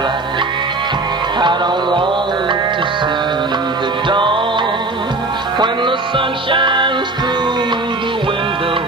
black. I don't want to see the dawn when the sun shines through the window.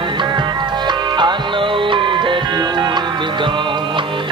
I know that you'll be gone.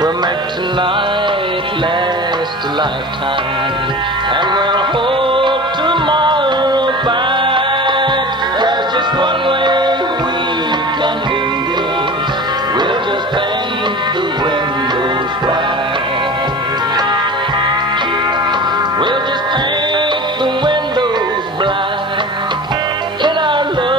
We'll make tonight last a lifetime, and we'll hold.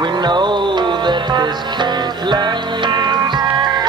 We know that this can't last,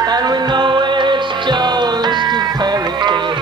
and we know it's just a fairy tale.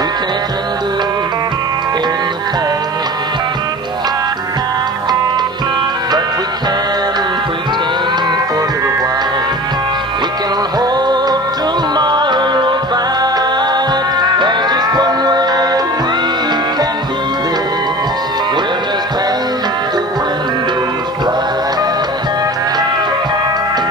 We can't endure in the past, but we can pretend for a little while. We can hold.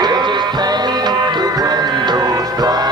We'll just paint the windows black.